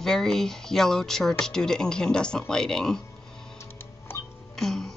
very yellow church due to incandescent lighting. Um,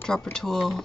Dropper tool,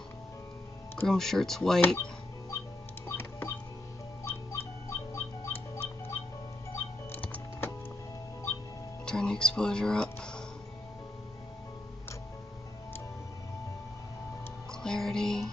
groom shirt's white. Turn the exposure up. Clarity.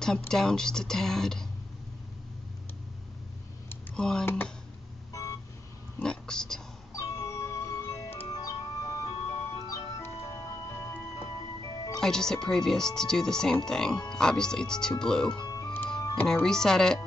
Temp down just a tad. One. Next. I just hit previous to do the same thing. Obviously it's too blue. And I reset it.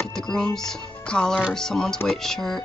Get the groom's collar, someone's white shirt.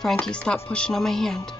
Frankie, stop pushing on my hand.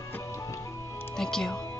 Thank you.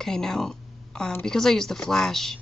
Okay, now, um, because I use the flash,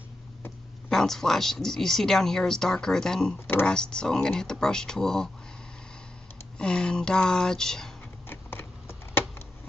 bounce flash, you see down here is darker than the rest, so I'm going to hit the brush tool and dodge.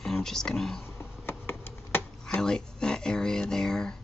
And I'm just going to highlight that area there,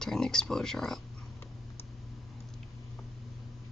turn the exposure up.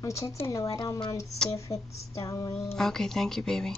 I'm checking the wet on to see if it's done. Okay, thank you, baby.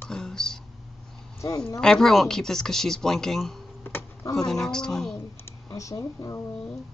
Close. I probably won't keep this because she's blinking. Oh go the next one. I said no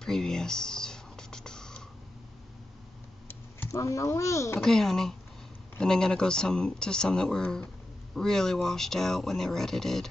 Previous. Mom, no way. Okay, honey. Then I'm gonna go some to some that were really washed out when they were edited.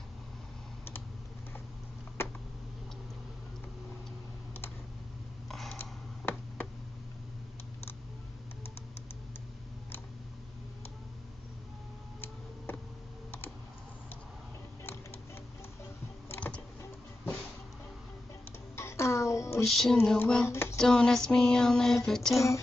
Wishing the well, don't ask me, I'll never tell.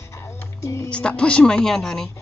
Stop pushing my hand, honey.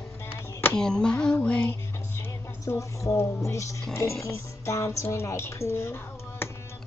In my way. So. Okay. This is dance when I poo.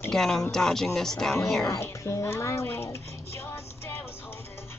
Again, I'm dodging this down here. I poo my way.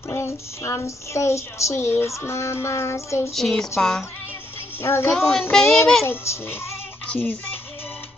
When mom say cheese, mama say cheese. Cheese, ba. No, Go on, baby. Say cheese. Cheese.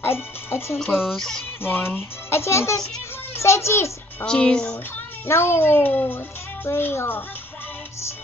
I, I Close. One. I can't just say cheese. Cheese. Oh, no, it's real.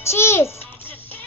Cheese.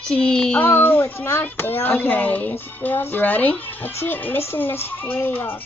Cheese. Oh, it's not there. Okay. You ready? I keep missing this real.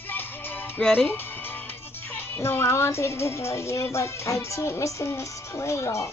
Ready? No, I want to be you, but I keep missing this real.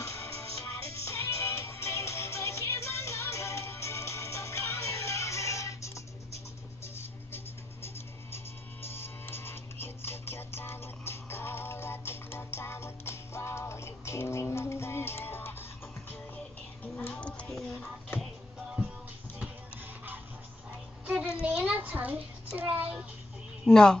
No.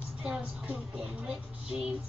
Still pooping. Did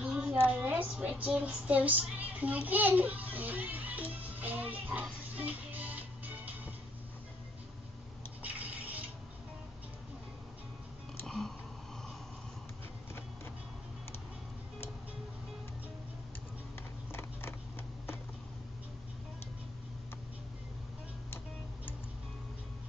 you hear this? Still pooping.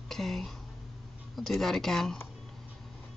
Okay, do that again.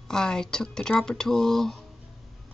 I took the dropper tool,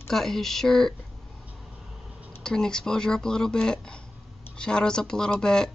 got his shirt, turned the exposure up a little bit, shadows up a little bit,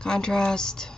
contrast,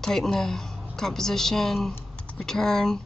tighten the composition, return,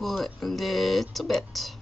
cool it a little bit.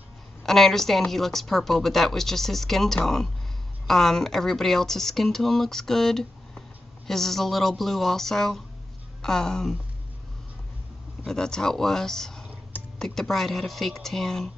And I understand he looks purple, but that was just his skin tone. Um, everybody else's skin tone looks good. His is a little blue also. Um, but that's how it was. I think the bride had a fake tan.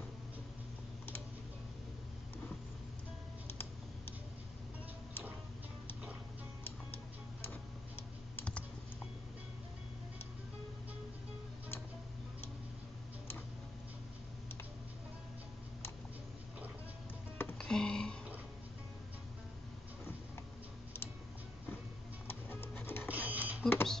Whoops.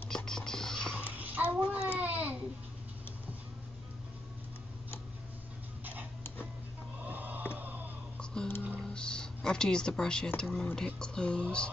I won. Close. After you use the brush, you have to remember to hit close.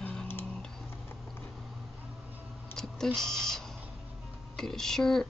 And take this, get a shirt,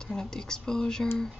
turn up the exposure,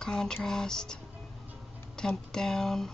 contrast, temp down.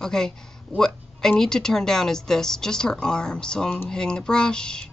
Okay, what I need to turn down is this, just her arm. So I'm hitting the brush,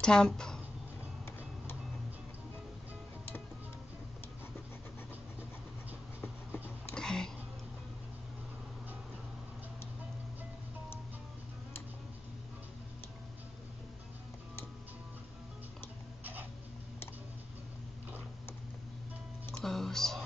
temp, okay. Close.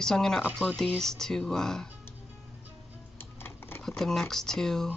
Okay, so I'm going to upload these to uh, put them next to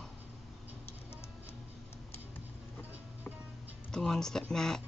the ones that Matt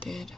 did.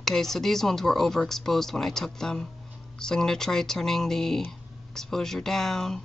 Okay, so these ones were overexposed when I took them. So I'm going to try turning the exposure down.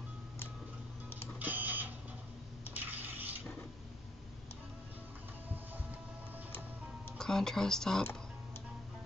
Contrast up,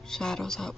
shadows up.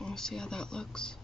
We'll see how that looks.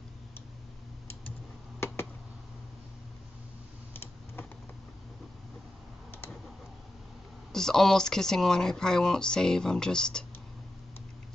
Almost kissing one I probably won't save. I'm just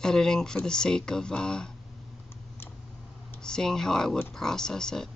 editing for the sake of uh, seeing how I would process it.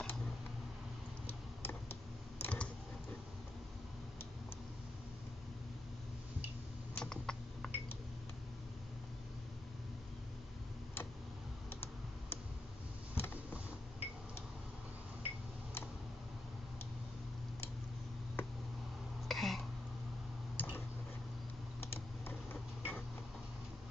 Okay.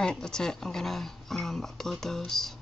Alright, that's it. I'm gonna um, upload those.